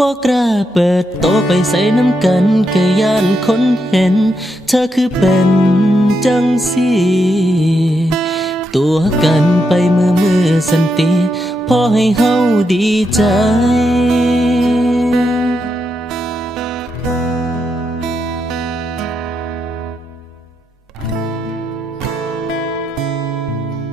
บอกกล้าเปิดโตไปใส่น้ำกันก็ย่านคนเห็น เธอคือเป็นจังสีตัวกันไปมือมือสันติ พอให้เฮาดีใจ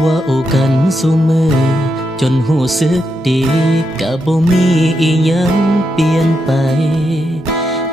ว่าโอกันสูมือ จนหูสึกดีกะบ่มีอีหยังเปลี่ยนไป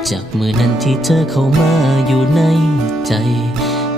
จากมือนั้นที่เธอเข้ามาอยู่ในใจ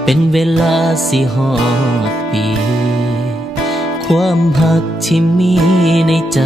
เป็นเวลาสิหอดปี ความหักที่มีในใจ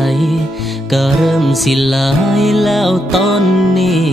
ก็เริ่มสิลายแล้วตอนนี้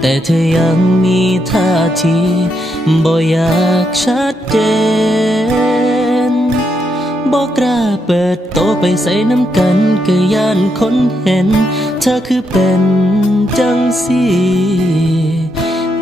แต่เธอยังมีท่าทีบ่อยากชัดเจน บอกกล้าเปิดโตไปใส่น้ำกันก็ย่านคนเห็น เธอคือเป็นจังสี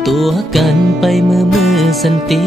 ตัวกันไปมือมือสันติ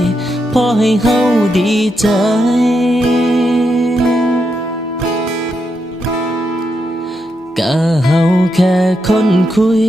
พอให้เฮาดีใจ กะเฮาแค่คนคุย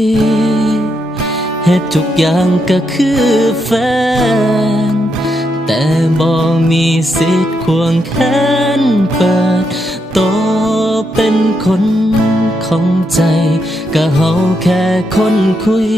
เหตุทุกอย่างก็คือแฟน แต่บ่มีสิทธิ์ควงแขนเปิดโตเป็นคนของใจก็เฮาแค่คนคุย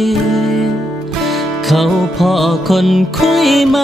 เขาพ่อคนคุยไหม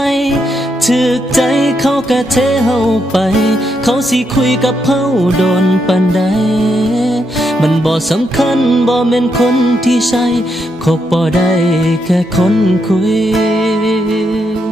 ถึกใจเขากะเทเฮาไป เขาสิคุยกับเฮาโดนปันใดมันบ่สำคัญบ่แม่นคนที่ใช่คบบ่ได้แค่คนคุย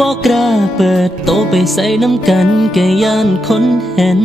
บอกกล้าเปิดโตไปใส่น้ำกันแกย่านคนเห็น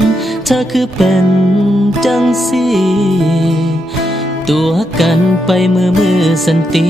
เธอคือเป็นจังสีตัวกันไปมือมือสันติ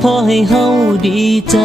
พอให้เฮาดีใจ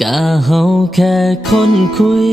กะเฮาแค่คนคุย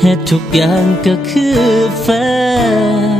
เหตุทุกอย่างก็คือแฟน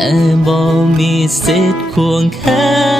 แต่บ่มีสิทธิ์ควงแข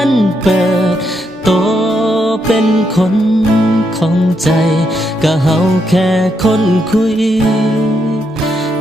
นเปิดโตเป็นคนของใจก็เฮาแค่คนคุย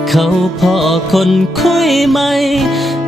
เขาพอคนคุยไหม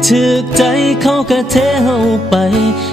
ถึกใจเขาก็เทเฮาไป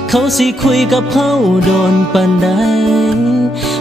เขาสิคุยกับเฮาโดนปันใด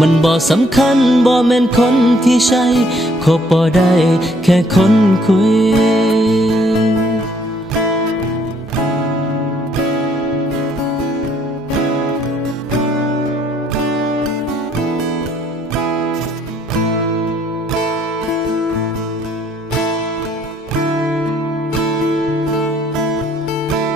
มันบ่สำคัญบ่แม่นคนที่ใช่คบบ่ได้แค่คนคุย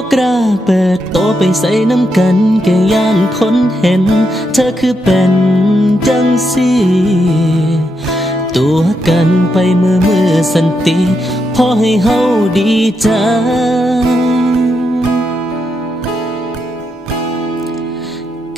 กกล้าเปิดโตไปใส่น้ำกันแก่ย่านคนเห็น เธอคือเป็นจังสีตัวกันไปมือมือสันติพอให้เฮาดีใจ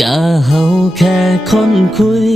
กะเฮาแค่คนคุย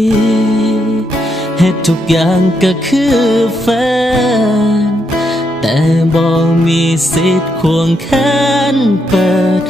เหตุทุกอย่างก็คือแฟน แต่บ่มีสิทธิ์ควงแขนเปิด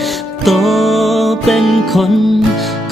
โตเป็นคน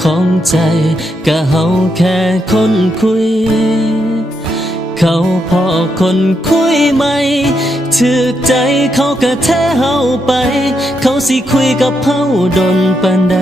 ของใจก็เฮาแค่คนคุย เขาพอคนคุยไหมถึกใจเขาก็แท้เฮาไป เขาสิคุยกับเฮาดนปานใด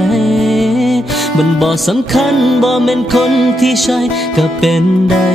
มันบ่สำคัญบ่แม่นคนที่ใช่ก็เป็นได้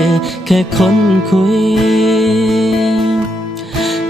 แค่คนคุย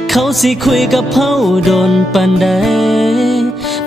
เขาสิคุยกับเฮาโดนปันใด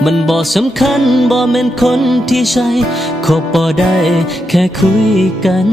มันบ่สำคัญบ่แม่นคนที่ใช่คบบ่ได้แค่คุยกัน